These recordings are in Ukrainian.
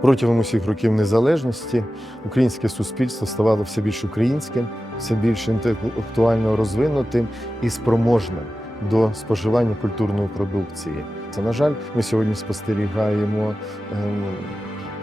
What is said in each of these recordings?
Протягом усіх років незалежності українське суспільство ставало все більш українським, все більш інтелектуально розвинутим і спроможним до споживання культурної продукції. Це, на жаль, ми сьогодні спостерігаємо ем,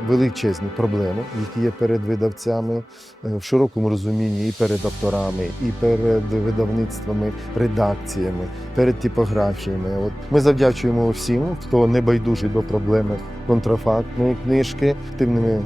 величезні проблеми, які є перед видавцями е, в широкому розумінні і перед авторами, і перед видавництвами, редакціями, перед типографіями. От ми завдячуємо всім, хто не байдужий до проблеми контрафактної книжки, активними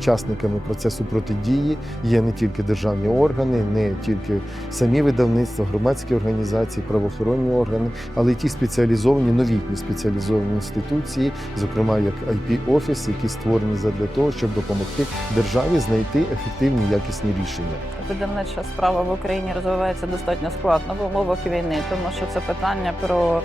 учасниками процесу протидії є не тільки державні органи, не тільки самі видавництва, громадські організації, правоохоронні органи, але й ті спеціалізовані новітні спеціалізовані інституції, зокрема як IP Office, які створені для того, щоб допомогти державі знайти ефективні якісні рішення. Видавнича справа в Україні розвивається достатньо складно в умовах війни, тому що це питання про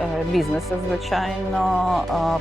е, бізнеси, звичайно,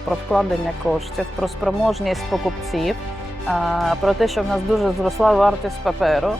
про вкладення коштів, про спроможність покупців, про те, що в нас дуже зросла вартість паперу.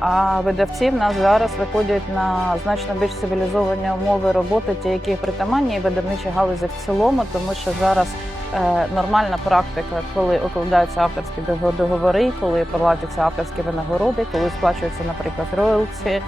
А видавці в нас зараз виходять на значно більш цивілізовані умови роботи, ті, які притаманні і видавничі галузі в цілому, тому що зараз е, нормальна практика, коли укладаються авторські договори, коли платяться авторські винагороди, коли сплачуються, наприклад, роялті. Е,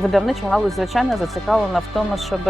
Видавнича галузь, звичайно, зацікавлена в тому, щоб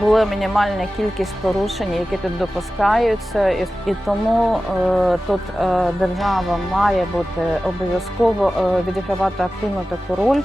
була мінімальна кількість порушень, які тут допускаються, і, і тому е, тут е, держава має бути обов'язково е, відігравати активну таку роль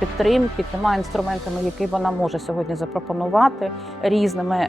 підтримки тими інструментами, які вона може сьогодні запропонувати різними е,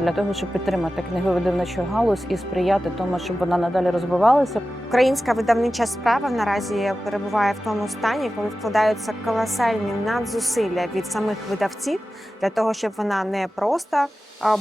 для того, щоб підтримати книговидавничу галузь і сприяти тому, щоб вона надалі розвивалася. Українська видавнича справа наразі перебуває в тому стані, коли вкладаються колосальні надзусилля від самих видавців для того, щоб вона не просто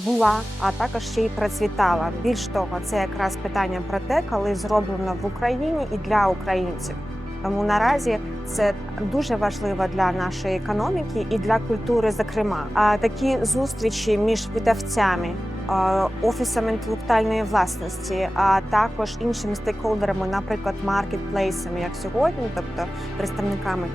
була, а також ще й процвітала. Більш того, це якраз питання про те, коли зроблено в Україні і для українців. Тому наразі це дуже важливо для нашої економіки і для культури, зокрема. А такі зустрічі між видавцями, е, офісами інтелектуальної власності, а також іншими стейкхолдерами, наприклад, маркетплейсами, як сьогодні, тобто представниками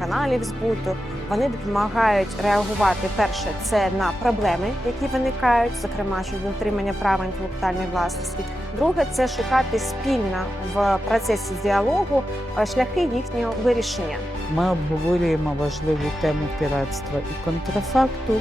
каналів збуту, вони допомагають реагувати перше це на проблеми, які виникають, зокрема щодо дотримання права інтелектуальної власності. Друге це шукати спільно в процесі діалогу е, шляхи їхнього вирішення. Ми обговорюємо важливу тему піратства і контрафакту,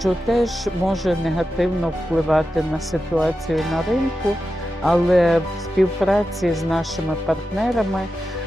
що теж може негативно впливати на ситуацію на ринку, але в співпраці з нашими партнерами,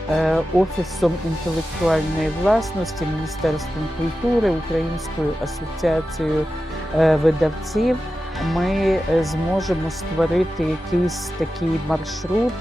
е, Офісом інтелектуальної власності, Міністерством культури, Українською асоціацією е, видавців, ми е, зможемо створити якийсь такий маршрут,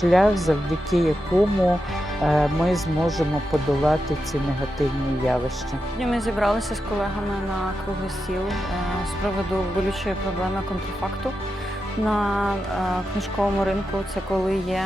шлях, завдяки якому ми зможемо подолати ці негативні явища. Ми зібралися з колегами на круглий стіл з приводу болючої проблеми контрафакту на е, книжковому ринку. Це коли є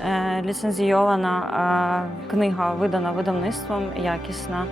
е, ліцензійована е, книга, видана видавництвом, якісна,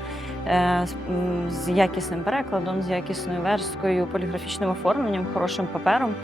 з- якісним перекладом, з якісною версткою, поліграфічним оформленням, хорошим папером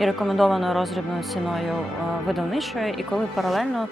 і рекомендованою роздрібною ціною видавничою. І коли паралельно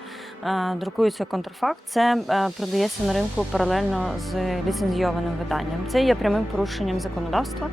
друкується контрафакт, це продається на ринку паралельно з ліцензійованим виданням. Це є прямим порушенням законодавства.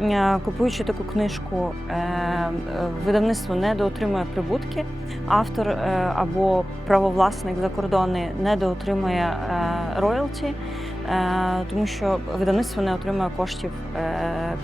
Е, Купуючи таку книжку, е, видавництво недоотримує прибутки, автор е, або правовласник закордонний недоотримує роялті, тому що видавництво не отримує коштів,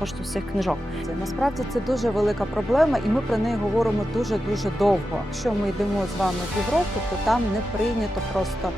коштів цих книжок. Насправді це дуже велика проблема, і ми про неї говоримо дуже дуже довго. Якщо ми йдемо з вами в Європу, то там не прийнято просто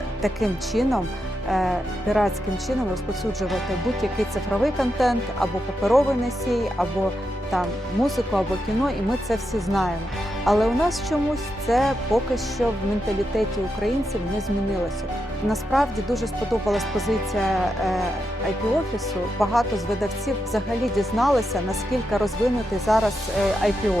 таким чином. Е, Піратським чином розповсюджувати будь-який цифровий контент або паперовий носій, або там музику, або кіно, і ми це всі знаємо. Але у нас чомусь це поки що в менталітеті українців не змінилося. Насправді дуже сподобалась позиція е, IP офісу. Багато з видавців взагалі дізналися, наскільки розвинутий зараз е, IP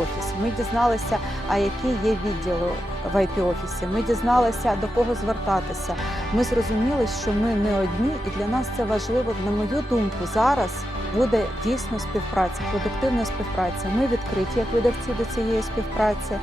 офіс. Ми дізналися, а які є відділи в IP офісі. Ми дізналися до кого звертатися. Ми зрозуміли, що ми не одні, і для нас це важливо. На мою думку, зараз буде дійсно співпраця, продуктивна співпраця. Ми відкриті як видавці до цієї співпраці.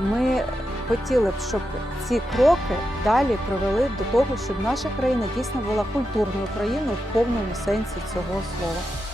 Ми хотіли б, щоб ці кроки далі привели до того, щоб наша країна дійсно була культурною країною в повному сенсі цього слова.